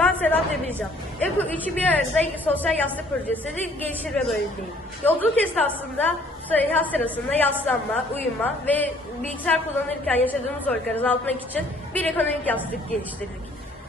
Ben Sedat Demircan. Eko 3'ü bir arada sosyal yastık projesi geliştirme bölümündeyim. Yolculuk esnasında seyahat sırasında yaslanma, uyuma ve bilgisayar kullanırken yaşadığımız zorlukları azaltmak için bir ekonomik yastık geliştirdik.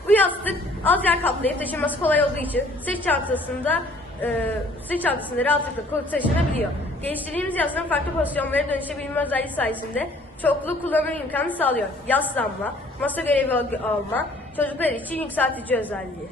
Bu yastık az yer kaplayıp taşınması kolay olduğu için sırt çantasında e, sırt çantasında rahatlıkla taşınabiliyor. Geliştirdiğimiz yastığın farklı pozisyonlara dönüşebilme özelliği sayesinde çoklu kullanım imkanı sağlıyor. Yaslanma, masa görevi al- alma, çocuklar için yükseltici özelliği.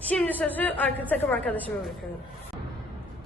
Şimdi sözü arka takım arkadaşıma bırakıyorum.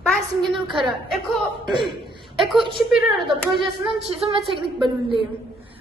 Ben Simge Kara. Eko, Eko 3'ü bir arada projesinin çizim ve teknik bölümündeyim.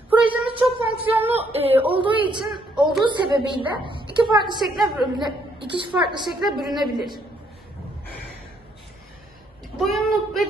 Projemiz çok fonksiyonlu e, olduğu için, olduğu sebebiyle iki farklı şekle bölüne, iki farklı şekle bürünebilir.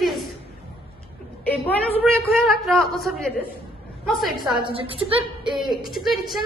Diz. E, boynumuzu buraya koyarak rahatlatabiliriz. Masa yükseltici. Küçükler, e, küçükler için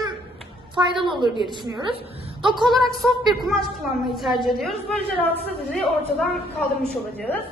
faydalı olur diye düşünüyoruz. Doku olarak soft bir kumaş kullanmayı tercih ediyoruz. Böylece rahatsız ediciyi ortadan kaldırmış olacağız.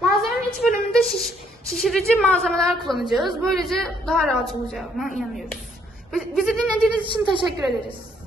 Malzemenin iç bölümünde şiş, şişirici malzemeler kullanacağız. Böylece daha rahat olacağına inanıyoruz. Bizi dinlediğiniz için teşekkür ederiz.